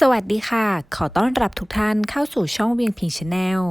สวัสดีค่ะ ขอต้อนรับทุกท่านเข้าสู่ช่องเวียงพิงชาแนล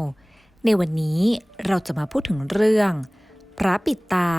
ในวันนี้เราจะมาพูดถึงเรื่อง พระปิดตา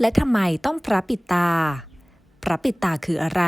และทำไมต้องพระปิดตา พระปิดตาคืออะไร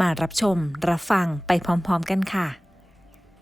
มารับชมรับฟังไปพร้อมๆกันค่ะ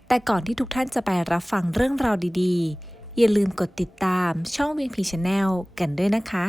แต่ก่อนที่ทุกท่านจะไปรับฟังเรื่องราวดีๆ อย่าลืมกดติดตามช่องเวียงพิงชาแนลกันด้วยนะคะ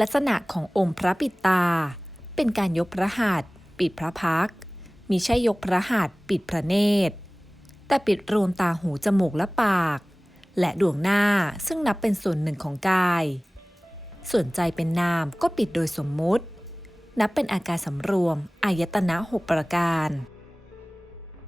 ลักษณะขององค์พระปิดตา เป็นการยกพระหัตถ์ ปิดพระพักมิใช่ยกพระหัตถ์ปิดพระเนตร แต่ปิดรวมตาหูจมูกและปาก และดวงหน้าซึ่งนับเป็นส่วนหนึ่งของกาย ส่วนใจเป็นนามก็ปิดโดยสมมุติ นับเป็นอาการสำรวมอายตนะหกประการ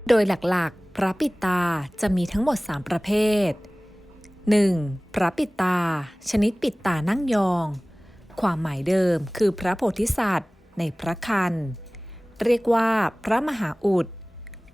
โดยหลักๆ พระปิดตาจะมีทั้งหมด 3 ประเภท 1. พระปิดตา ชนิดปิดตานั่งยอง ความหมายเดิมคือพระโพธิสัตว์ ในพระคัน เรียกว่าพระมหาอุด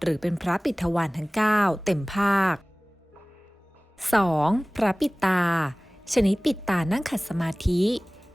หรือเป็นพระปิทวารทั้ง 9 เต็มภาค 2. พระปิตา ชนิดปิดตานั่งขัดสมาธิ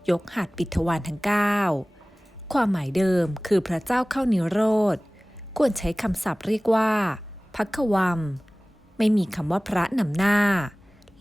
ยกหัดปิทวารทั้ง 9 ความหมายเดิมคือพระเจ้าเข้านิโรธ ควรใช้คำศัพท์เรียกว่าพักขวัมไม่มีคำว่าพระนำหน้า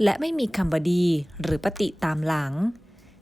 และไม่มีคำบดีหรือปฏิตามหลัง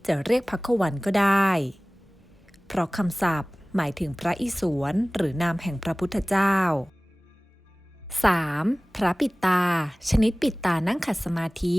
จะเรียกพักขวันก็ได้ เพราะคำศัพท์ หมายถึงพระอิศวรหรือนามแห่งพระพุทธเจ้า 3. พระปิดตา ชนิดปิดตานั่งขัดสมาธิ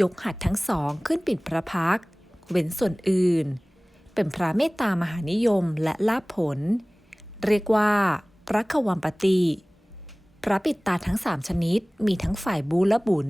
ยกหัดทั้งสองขึ้นปิดพระพัก เว้นส่วนอื่น เป็นพระเมตตามหานิยมและลาภผล เรียกว่า พระขวัมปติ พระปิดตาทั้งสามชนิดมีทั้งฝ่ายบูและบุญ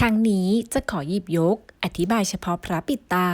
ทางนี้จะขอหยิบยก อธิบายเฉพาะพระปิดตา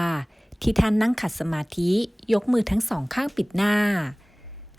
ที่ท่านนั่งขัดสมาธิยกมือทั้งสองข้างปิดหน้า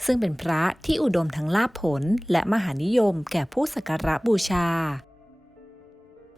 ซึ่งเป็นพระที่อุดมทั้งลาภผลและมหานิยมแก่ผู้สักการะบูชา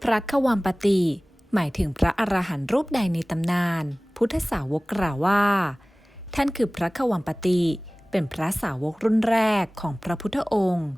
พระขวัมปติ หมายถึงพระอรหันต์รูปใดในตำนาน พุทธสาวกกล่าวว่า ท่านคือพระขวัมปติ เป็นพระสาวกรุ่นแรกของพระพุทธองค์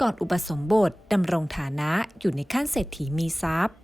ก่อนอุปสมบทดำรงฐานะอยู่ในขั้นเศรษฐีมีทรัพย์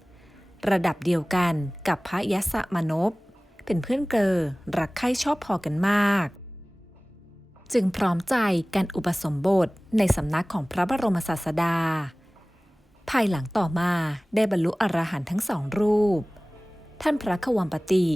ระดับเดียวกันกับพระยศมนพ เป็นเพื่อนเกอรักใคร่ชอบพอกันมาก จึงพร้อมใจกันอุปสมบทในสำนักของพระบรมศาสดา ภายหลังต่อมาได้บรรลุอรหันต์ทั้งสองรูป ท่านพระขวัมปติ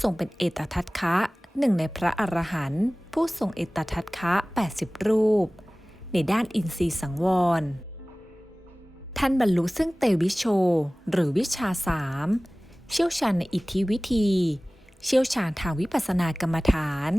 ทรงเป็นเอตทัตคะหนึ่งในพระอรหันต์ผู้ทรงเอตทัตคะ 80 รูป ในด้านอินทรีย์สังวร ท่านบรรลุซึ่งเตวิโช หรือวิชาสามเชี่ยวชาญในอิทธิวิธี เชี่ยวชาญทางวิปัสสนากรรมฐาน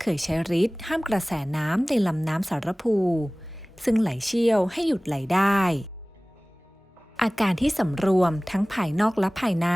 เคยใช้ฤทธิ์ห้ามกระแสน้ำในลำน้ำสารภู ซึ่งไหลเชี่ยวให้หยุดไหลได้ อาการที่สำรวมทั้งภายนอกและภายใน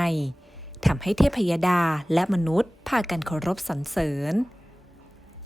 ทำให้เทพยดาและมนุษย์ พากันเคารพสรรเสริญ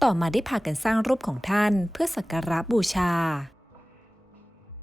ต่อมาได้พากันสร้างรูปของท่านเพื่อสักการะบูชา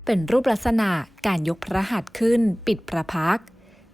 เป็นรูปลักษณะการยกพระหัตถ์ขึ้น ปิดพระพัก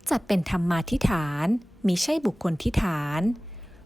จัดเป็นธรรมาทิฐาน มิใช่บุคคลทิฐาน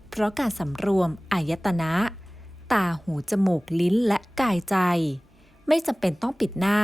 เพราะการสำรวมอายตนะ ตาหูจมูกลิ้นและกายใจ ไม่จำเป็นต้องปิดหน้า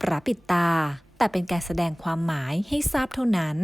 ปราปิดตาแต่เป็นการแสดงความหมายให้ทราบเท่านั้น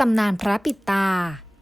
ตำนานพระปิดตา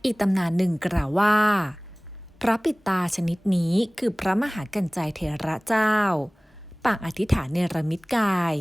อีกตำนานหนึ่งกล่าวว่า พระปิดตาชนิดนี้คือพระมหากัญจายเถระเจ้า ปางอธิษฐานเนรมิตกาย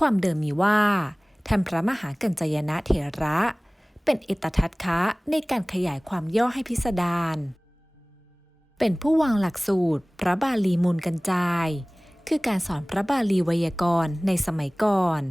ความเดิมมีว่าท่านพระมหากัญจายนะเถระ เป็นเอตทัตคะในการขยายความย่อให้พิสดารเป็นผู้วางหลักสูตร พระบาลีมูลกัญจาย คือการสอนพระบาลีไวยากรณ์ในสมัยก่อน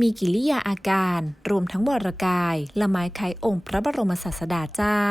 มีกิริยาอาการรวมทั้งวรกาย ละไม้คล้ายองค์พระบรมศาสดาเจ้า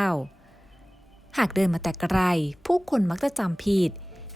หากเดินมาแต่ไกล ผู้คนมักจะจำผิด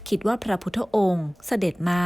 คิดว่าพระพุทธองค์เสด็จมา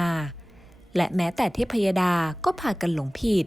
และแม้แต่เทพยดาก็พากันหลงผิด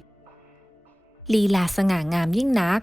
ลีลาสง่างามยิ่งนัก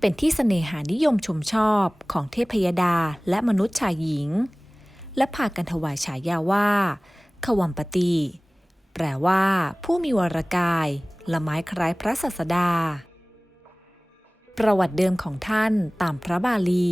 เป็นที่เสน่หานิยมชมชอบของเทพยดาและมนุษย์ชายหญิง และพากันถวายฉายาว่าขวัมปติแปลว่าผู้มีวรกายละไม้คล้ายพระศาสดา ประวัติเดิมของท่านตามพระบาลี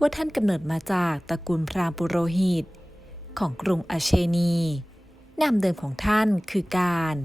ว่าท่านกำเนิดมาจากตระกูลพราหมณ์ปุโรหิต ของกรุงอาเชนี นามเดิมของท่านคือการ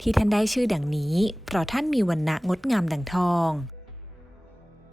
ที่ท่านได้ชื่อดังนี้ เพราะท่านมีวรรณะงดงามดังทอง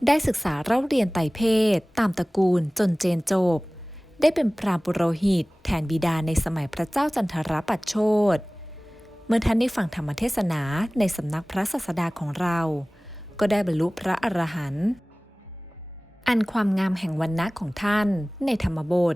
ได้ศึกษาเล่าเรียนไตรเพศ ตามตระกูลจนเจนจบ ได้เป็นพราหมณ์ปุโรหิต แทนบิดาในสมัยพระเจ้าจันทรปัตโชตเมื่อท่านได้ฟังธรรมเทศนาในสำนักพระศาสดาของเรา ก็ได้บรรลุพระอรหันต์อันความงามแห่งวันนะของท่านในธรรมบท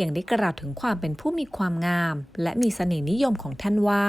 ยังได้กล่าวถึงความเป็นผู้มีความงาม และมีเสน่ห์นิยมของท่านว่า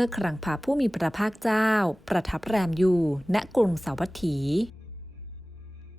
มื่อครั้งพาผู้มีพระภาคเจ้า ประทับแรมอยู่ ณกรุงสาวัตถี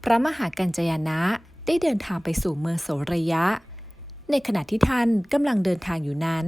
พระมหากัญจยนะได้เดินทางไปสู่เมืองโสระยะ ในขณะที่ท่านกำลังเดินทางอยู่นั้น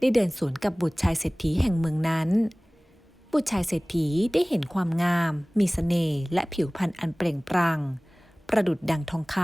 ได้เดินสวนกับบุตรชายเศรษฐีแห่งเมืองนั้น บุตรชายเศรษฐีได้เห็นความงาม มีเสน่ห์และผิวพรรณอันเปล่งปลั่ง ประดุดดังทองค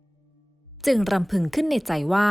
ำจึงรำพึงขึ้นในใจว่า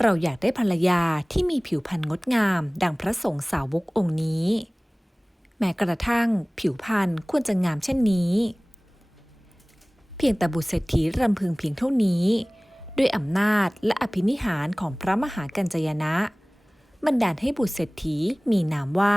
เราอยากได้ภรรยาที่มีผิวพรรณงดงาม ดังพระสงฆ์สาวกองค์นี้ แม้กระทั่งผิวพรรณควรจะงามเช่นนี้ เพียงแต่บุตรเศรษฐีรำพึงเพียงเท่านี้ ด้วยอำนาจและอภินิหารของพระมหากัญจยนะ บันดาลให้บุตรเศรษฐีมีนามว่า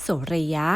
โสระยะ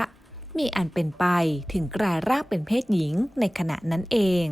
มีอันเป็นไปถึงกลายร่างเป็นเพศหญิงในขณะนั้นเอง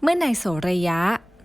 เมื่อนายโสระยะ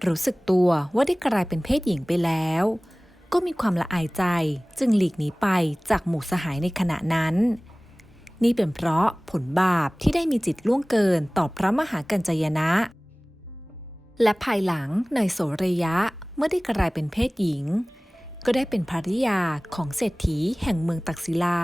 รู้สึกตัวว่าได้กลายเป็นเพศหญิงไปแล้ว ก็มีความละอายใจจึงหลีกหนีไปจากหมู่สหายในขณะนั้น นี่เป็นเพราะผลบาปที่ได้มีจิตล่วงเกินต่อพระมหากัญจยนะ และภายหลังนายโสระยะเมื่อได้กลายเป็นเพศหญิง ก็ได้เป็นภริยาของเศรษฐีแห่งเมืองตักศิลา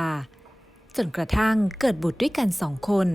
จนกระทั่งเกิดบุตรด้วยกันสองคน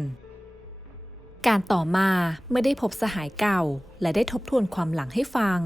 การต่อมาเมื่อได้พบสหายเก่า และได้ทบทวนความหลังให้ฟัง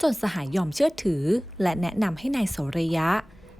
จนสหายยอมเชื่อถือ และแนะนำให้นายโสระยะ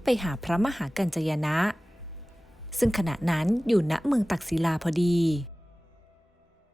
ไปหาพระมหากัญจยนะ ซึ่งขณะนั้นอยู่ณเมืองตักศิลาพอดี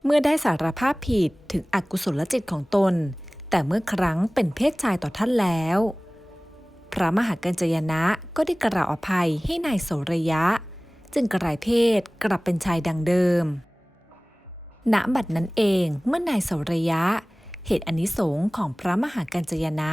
เมื่อได้สารภาพผิดถึงอกุศลจิตของตน แต่เมื่อครั้งเป็นเพศชายต่อท่านแล้ว พระมหากัญจยนะก็ได้กล่าวอภัยให้นายโสระยะ จึงกลายเพศกลับเป็นชายดังเดิม ณบัดนั้นเองเมื่อนายสรยะ เหตุอนิสงของพระมหากัญจยนะ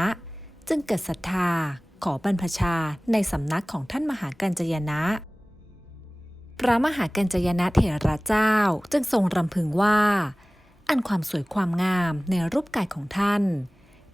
จึงเกิดศรัทธาขอบรรพชาในสำนักของท่านมหากัญจยนะ พระมหากัญจยนะเถระเจ้าจึงทรงรำพึงว่า อันความสวยความงามในรูปกายของท่าน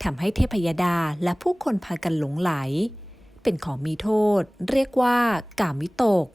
ทำให้เทพยดาและผู้คนพากันหลงไหล เป็นของมีโทษ เรียกว่ากามวิตก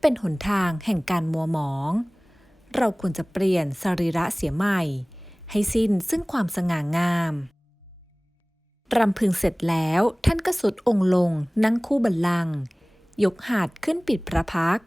เป็นหนทางแห่งการมัวหมอง เราควรจะเปลี่ยนสรีระเสียใหม่ ให้สิ้นซึ่งความสง่างามรำพึงเสร็จแล้วท่านก็สุดองค์ลงนั่งคู่บัลลังก์ยกหาดขึ้นปิดพระพัก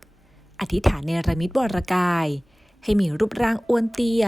อธิษฐานเนรมิตวรกาย ให้มีรูปร่างอ้วนเตี้ย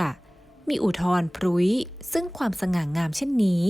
มีอุทธรพรุยซึ่งความสง่างามเช่นนี้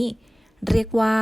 เรียกว่า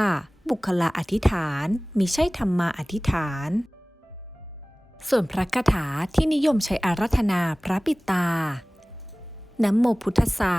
บุคลาอธิษฐานมิใช่ธรรมาอธิษฐาน ส่วนพระคาถาที่นิยมใช้อารัธนาพระปิตานโมพุทธสะ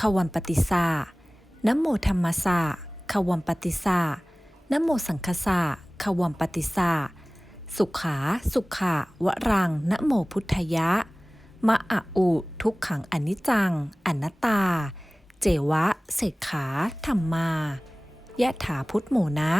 ขวัมปฏิสะนโมธรรมสะขวัมปฏิสะนโมสังคสะขวัมปฏิสะสุขา สุขะวรังนโมพุทธยะ มะอะอุ ทุกขังอนิจจัง อนัตตา เจวะ เศกขา ธรรมา ยะถาพุทธโมนะ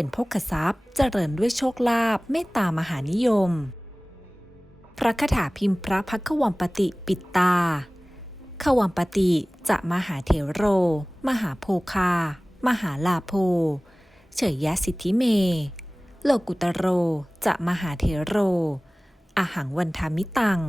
เป็นพกทรัพย์ เจริญด้วยโชคลาภเมตตามหานิยม พระคาถาพิมพ์พระพักวัมปติปิตตา ขวัมปติจะมหาเถโร มหาโพคา มหาลาโพ เฉยยะสิทธิเม โลกุตโรจะมหาเถโร อหังวันทามิตัง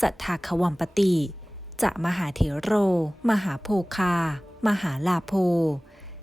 สัทธาขวัมปติจะมหาเถโร มหาโพคา มหาลาโพ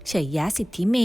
เฉยยะสิทธิเม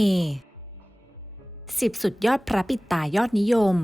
สิบสุดยอดพระปิตตายอดนิยม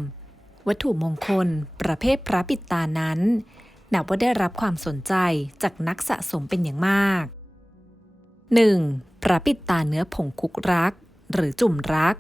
วัตถุมงคล ประเภทพระปิตตานั้น นับว่าได้รับความสนใจจากนักสะสมเป็นอย่างมาก 1. พระปิดตาเนื้อผงคุกรัก หรือจุ่มรัก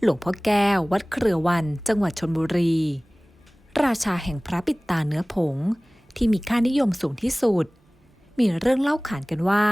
หลวงพ่อแก้ว วัดเครือวัน จังหวัดชนบุรี ราชาแห่งพระปิดตาเนื้อผงที่มีค่านิยมสูงที่สุด มีเรื่องเล่าขานกันว่า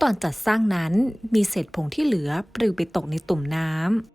ตอนจัดสร้างนั้นมีเศษผงที่เหลือปลิวไปตกในตุ่มน้ำ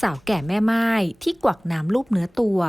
สาวแก่แม่ไม้ที่กวักน้ำลูบเนื้อตัว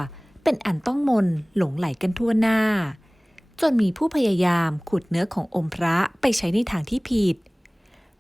เป็นอันต้องมนหลงไหลกันทั่วหน้า จนมีผู้พยายามขุดเนื้อของอมพระไปใช้ในทางที่ผิด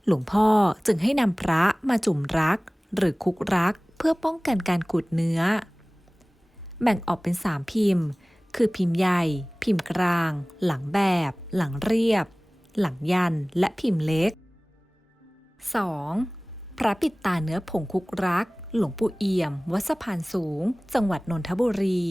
หลวงพ่อจึงให้นำพระมาจุ่มรัก หรือคุกรักเพื่อป้องกันการขุดเนื้อ แบ่งออกเป็นสามพิมพ์ คือพิมพ์ใหญ่ พิมพ์กลาง หลังแบบ หลังเรียบ หลังยันและพิมพ์เล็ก 2. พระปิดตาเนื้อผงคุกรัก หลวงปู่เอี่ยม วัดสะพานสูง จังหวัดนนทบุรี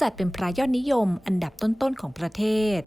จัดเป็นพระยอดนิยมอันดับต้นๆของประเทศ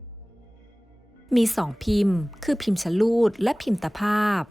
มีสองพิมพ์ คือพิมพ์ฉลูดและพิมพ์ตะภาพ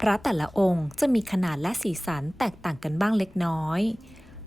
พระแต่ละองค์จะมีขนาดและสีสันแตกต่างกันบ้างเล็กน้อย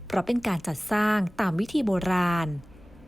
เพราะเป็นการจัดสร้างตามวิธีโบราณ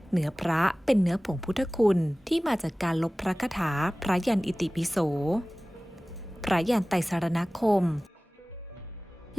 เหนือพระเป็นเนื้อผงพุทธคุณที่มาจากการลบพระคาถาพระยันอิติปิโสพระยันไตรสารณคม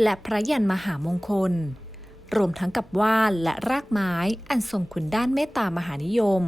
และพระยันมหามงคล รวมทั้งกับว่านและรากไม้อันทรงคุณด้านเมตตามหานิยม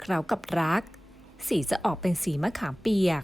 เคล้ากับรัก สีจะออกเป็นสีมะขามเปียก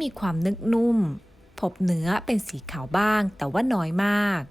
มีความนึกนุ่ม พบเนื้อเป็นสีขาวบ้างแต่ว่าน้อยมาก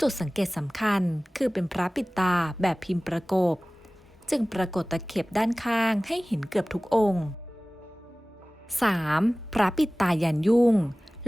จุดสังเกตสำคัญคือเป็นพระปิดตาแบบพิมพ์ประกบ จึงปรากฏตะเข็บด้านข้างให้เห็นเกือบทุกองค์ 3. พระปิดตายันยุ่ง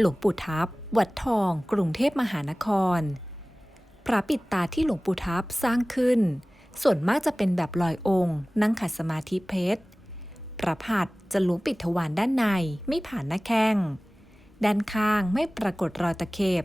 หลวงปู่ทับ วัดทอง กรุงเทพมหานคร พระปิดตาที่หลวงปู่ทับสร้างขึ้น ส่วนมากจะเป็นแบบลอยองค์ นั่งขัดสมาธิเพชร พระพัดจะล้วงปิดทวารด้านในไม่ผ่านหน้าแข้ง ด้านข้างไม่ปรากฏรอยตะเข็บ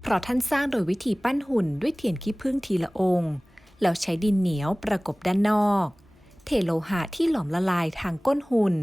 เพราะท่านสร้างโดยวิธีปั้นหุ่นด้วยเทียนขี้ผึ้งทีละองค์แล้วใช้ดินเหนียวประกบด้านนอก เทโลหะที่หลอมละลายทางก้นหุ่น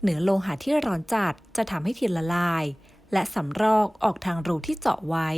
เหนือโลหะที่ร้อนจัดจะทำให้เทียนละลาย และสำรอกออกทางรูที่เจาะไว้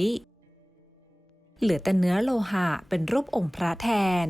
เหลือแต่เนื้อโลหะเป็นรูปองค์พระแทน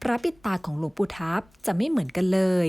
พระปิดตาของหลวงปู่ทับจะไม่เหมือนกันเลย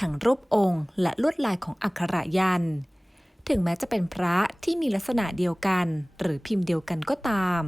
ทั้งรูปองค์และลวดลายของอักขระยัน ถึงแม้จะเป็นพระที่มีลักษณะเดียวกัน หรือพิมพ์เดียวกันก็ตาม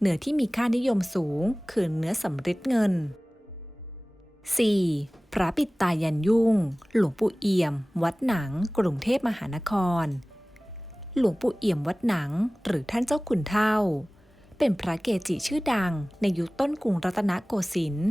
เนื้อที่มีค่านิยมสูงคือเนื้อสำริดเงิน 4. พระปิดตายันยุ่ง หลวงปู่เอี่ยม วัดหนัง กรุงเทพมหานคร หลวงปู่เอี่ยมวัดหนัง หรือท่านเจ้าขุนเท่า เป็นพระเกจิชื่อดังในยุคต้นกรุงรัตนโกสินทร์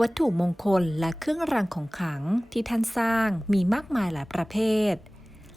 วัตถุมงคลและเครื่องรางของขลังที่ท่านสร้างมีมากมายหลายประเภท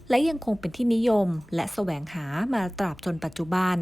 และยังคงเป็นที่นิยมและแสวงหามาตราบจนปัจจุบัน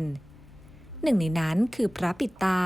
หนึ่งในนั้นคือพระปิดตา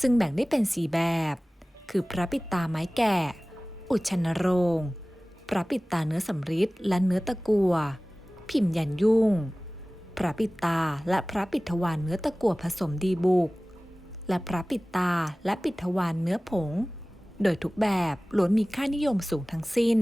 ซึ่งแบ่งได้เป็นสีแบบ คือพระปิดตาไม้แกะอุชนโรง พระปิดตาเนื้อสำริดและเนื้อตะกัว พิมพ์ยันยุ่ง พระปิดตาและพระปิดทวารเนื้อตะกัวผสมดีบุก และพระปิดตาและปิดทวารเนื้อผง โดยทุกแบบล้วนมีค่านิยมสูงทั้งสิ้น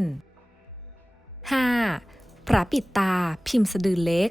5. พระปิดตาพิมพ์สะดือเล็ก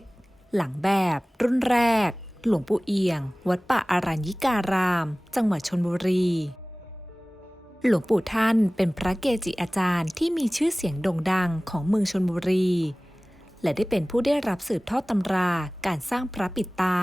หลังแบบรุ่นแรก หลวงปู่เอียง วัดป่าอารัญญิการาม จังหวัดชนบุรี หลวงปู่ท่านเป็นพระเกจิอาจารย์ที่มีชื่อเสียงโด่งดังของเมืองชนบุรี และได้เป็นผู้ได้รับสืบทอดตำราการสร้างพระปิดตา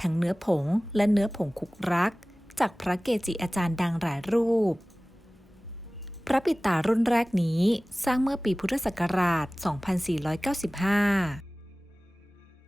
ทั้งเนื้อผงและเนื้อผงคุกรัก จากพระเกจิอาจารย์ดังหลายรูป พระปิดตารุ่นแรกนี้สร้างเมื่อปีพุทธศักราช 2495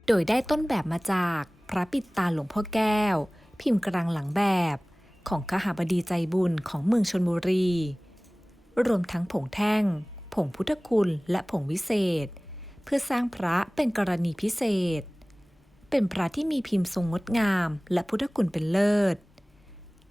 โดยได้ต้นแบบมาจากพระปิดตาหลวงพ่อแก้ว พิมพ์กลางหลังแบบ ของขหาบดีใจบุญของเมืองชนบุรี รวมทั้งผงแท่ง ผงพุทธคุณและผงวิเศษ เพื่อสร้างพระเป็นกรณีพิเศษ เป็นพระที่มีพิมพ์ทรงงดงามและพุทธคุณเป็นเลิศ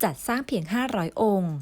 จัดสร้างเพียง 500 องค์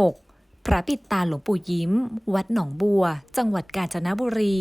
6. พระปิดตาหลวงปู่ยิ้ม วัดหนองบัว จังหวัดกาญจนบุรี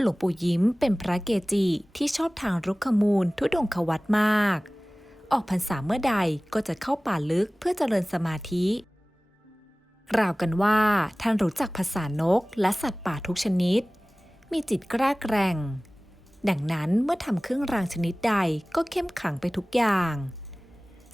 หลวงปู่ยิ้มเป็นพระเกจิที่ชอบทางรุกขมูลทุดงควัตมาก ออกพรรษาเมื่อใดก็จะเข้าป่าลึกเพื่อเจริญสมาธิกล่าวกันว่าท่านรู้จักภาษานกและสัตว์ป่าทุกชนิด มีจิตกล้าแกร่ง ดังนั้นเมื่อทำเครื่องรางชนิดใดก็เข้มขังไปทุกอย่าง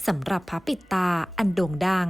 สำหรับพระปิดตาอันโด่งดัง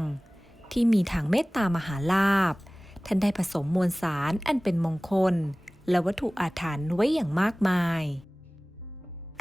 ที่มีทางเมตตามหาลาภท่านได้ผสมมวลสารอันเป็นมงคล และวัตถุอาถรรพ์ไว้อย่างมากมาย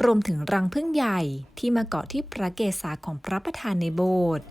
รวมถึงรังพึ่งใหญ่ที่มาเกาะที่พระเกศาของพระประธานในโบสถ์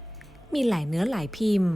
มีหลายเนื้อหลายพิมพ์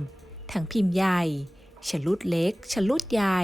ทั้งพิมพ์ใหญ่ฉลุดเล็กฉลุดใหญ่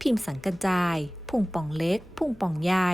พิมพ์สังกระจาย พุ่งป่องเล็ก พุ่งป่องใหญ่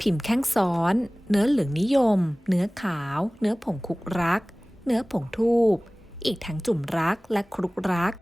พิมพ์แข้งซ้อน เนื้อเหลืองนิยม เนื้อขาว เนื้อผงคุกรัก เนื้อผงทูบอีกทั้งจุ่มรักและครุกรัก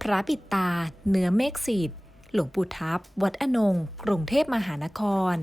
พระปิดตา เนื้อเมฆสีด หลวงปู่ทับวัดอนงกรุงเทพมหานคร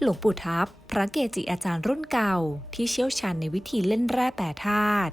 หลวงปู่ทับพระเกจิอาจารย์รุ่นเก่าที่เชี่ยวชาญในวิธีเล่นแร่แปรธาตุ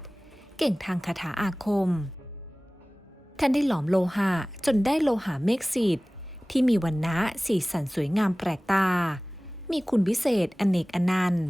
เก่งทางคาถาอาคม ท่านได้หลอมโลหะจนได้โลหะเมกซีดที่มีวันนะสีสันสวยงามแปลกตา มีคุณวิเศษอเนกอนันต์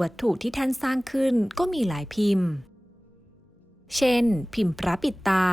วัตถุที่ท่านสร้างขึ้นก็มีหลายพิมพ์ เช่น พิมพ์พระปิดตา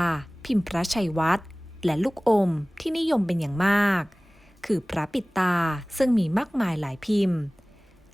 พิมพ์พระชัยวัตร และลูกอมที่นิยมเป็นอย่างมาก คือพระปิดตาซึ่งมีมากมายหลายพิมพ์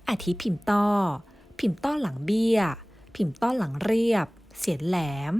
อาทิพิมพ์ต้อ พิมพ์ต้อหลังเบี้ย พิมพ์ต้อหลังเรียบ เสียนแหลม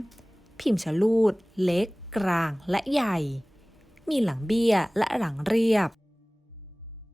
พิมพ์ฉลูด เล็ก กลางและใหญ่ มีหลังเบี้ยและหลังเรียบ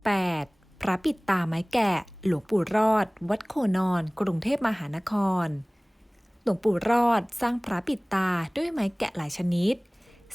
8. พระปิดตาไม้แกะ หลวงปู่รอด วัดโคนอน กรุงเทพมหานครหลวงปู่รอดสร้างพระปิดตาด้วยไม้แกะหลายชนิด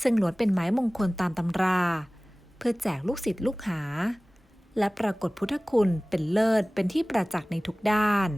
ซึ่งล้วนเป็นไม้มงคลตามตำรา เพื่อแจกลูกศิษย์ลูกหา และปรากฏพุทธคุณเป็นเลิศเป็นที่ประจักษ์ในทุกด้าน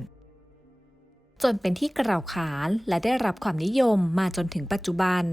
จนเป็นที่กล่าวขานและได้รับความนิยมมาจนถึงปัจจุบัน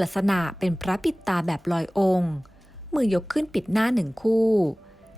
ลักษณะเป็นพระปิดตาแบบลอยองค์ มือยกขึ้นปิดหน้าหนึ่งคู่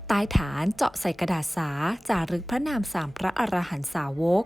ใต้ฐานเจาะใส่กระดาษสาจารึกพระนามสามพระอรหันตสาวก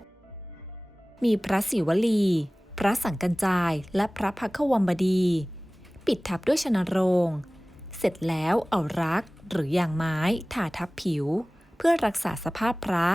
มีพระศิวลี พระสังกัญจายและพระพักขวัมบดี ปิดทับด้วยชนโรง เสร็จแล้วเอารักหรือยางไม้ทาทับผิว เพื่อรักษาสภาพพระ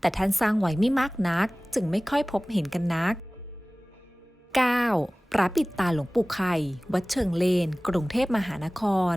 แต่ท่านสร้างไว้ไม่มากนักจึงไม่ค่อยพบเห็นกันนัก 9. พระปิดตาหลวงปู่ไข่ วัดเชิงเลน กรุงเทพมหานคร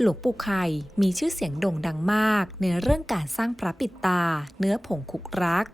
หลวงปู่ไข่มีชื่อเสียงโด่งดังมากในเรื่องการสร้างพระปิดตา เนื้อผงคุกรัก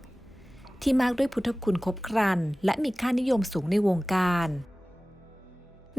ที่มากด้วยพุทธคุณครบครัน และมีค่านิยมสูงในวงการ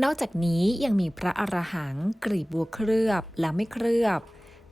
นอกจากนี้ยังมีพระอรหังกรีบบัวเคลือบและไม่เคลือบ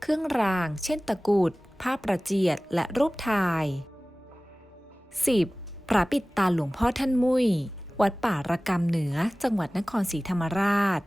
เครื่องราง เช่นตะกุดผ้าประเจียดและรูปถ่าย 10. พระปิดตาหลวงพ่อท่านมุ้ยวัดป่าระกำเหนือจังหวัดนครศรีธรรมราช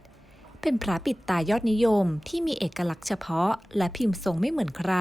เป็นพระปิดตายอดนิยมที่มีเอกลักษณ์เฉพาะ และพิมพ์ทรงไม่เหมือนใคร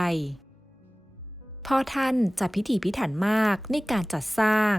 พ่อท่านจะพิถีพิถันมากในการจัดสร้าง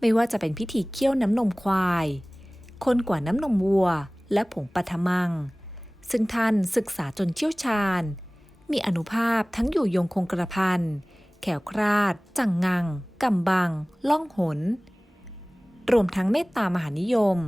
ไม่ว่าจะเป็นพิธีเคี่ยวน้ำนมควาย คนกว่าน้ำนมวัว และผงปัทมัง ซึ่งท่านศึกษาจนเชี่ยวชาญ มีอนุภาพทั้งอยู่ยงคงกระพันแขวคลาด จังงังกำบัง ล่องหน รวมทั้งเมตตามหานิยม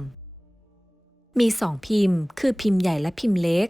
มีสองพิมพ์ คือพิมพ์ใหญ่และพิมพ์เล็ก